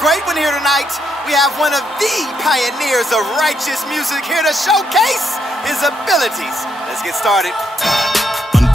great one here tonight. We have one of the pioneers of righteous music here to showcase his abilities. Let's get started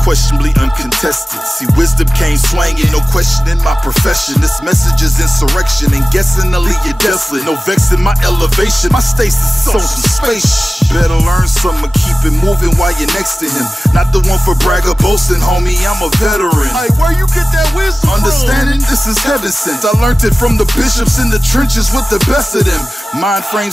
unquestionably uncontested. See, wisdom came swinging, no question in my profession. This message is insurrection, and guessing to leave you desolate. No vexing my elevation, my stasis is on some space. Better learn something, keep it moving while you're next to him. Not the one for bragger boasting, homie, I'm a veteran. Hey, where you get that wisdom Understanding, from? this is heaven sent. I learned it from the bishops in the trenches with the best of them. Mind frame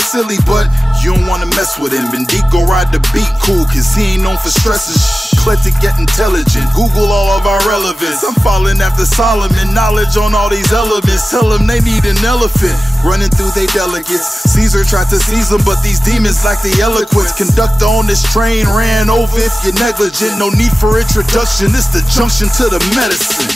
silly, but you don't wanna mess with him. And Deep go ride the beat cool, cause he ain't known for stresses. Eclectic yet intelligent. Google all of our relevance. I'm falling after Solomon. Knowledge on all these elements. Tell them they need an elephant running through their delegates. Caesar tried to seize them, but these demons like the eloquence. Conductor on this train ran over if you're negligent. No need for introduction. It's the junction to the medicine.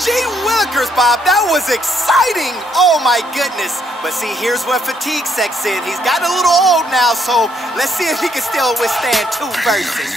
Gee Willikers, Bob, that was exciting! Oh my goodness. But see, here's where fatigue sets in. He's got a little old now, so let's see if he can still withstand two verses.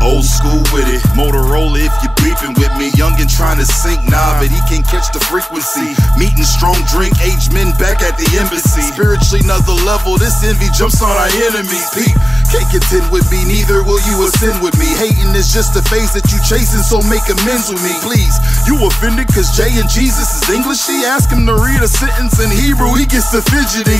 Old school with it, Motorola if you beeping with me. Young and trying to sync, nah, but he can't catch the frequency. Meeting strong drink, aged men back at the embassy. Spiritually, another level, this envy jumps on our enemies. Pete, can't contend with me, neither will you ascend with me. Hating is just a phase that you chasing, so make amends with me. Please, you offended cause Jay and Jesus is English? He ask him to read a sentence in Hebrew, he gets to fidgeting.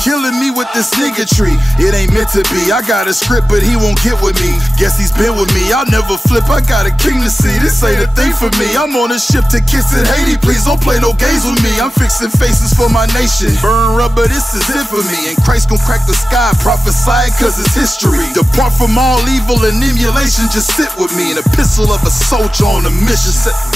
Killing me with this nigga tree. It ain't meant to be. I got a script, but he won't get with me. Guess he's been with me. I'll never flip. I got a king to see. This ain't a thing for me. I'm on a ship to kiss it. Haiti, please don't play no games with me. I'm fixing faces for my nation. Burn rubber, this is it for me. And Christ gon' crack the sky. Prophesy cause it's history. Depart from all evil and emulation. Just sit with me. An epistle of a soldier on a mission set for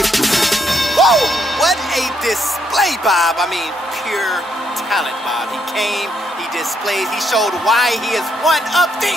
victory. Whoa! What a display, Bob. I mean, pure talent, Bob. He came, he displayed, he showed why he is one of the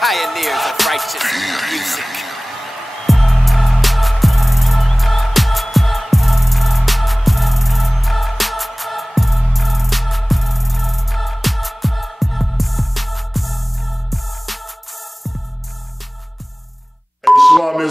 pioneers of righteous music.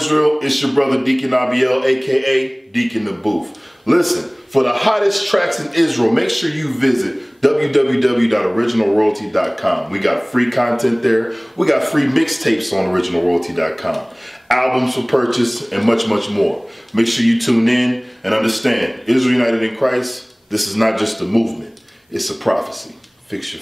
Israel, it's your brother Deacon Abbayael, aka Deac in the Booth. Listen, for the hottest tracks in Israel, make sure you visit www.originalroyalty.com. We got free content there. We got free mixtapes on originalroyalty.com, albums for purchase, and much, much more. Make sure you tune in and understand Israel United in Christ, this is not just a movement, it's a prophecy. Fix your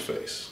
face.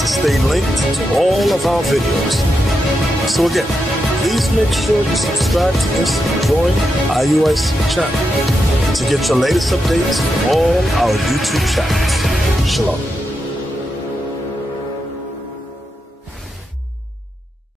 to stay linked to all of our videos. So again, please make sure you subscribe to this Join IUIC channel to get your latest updates from all our YouTube channels. Shalom.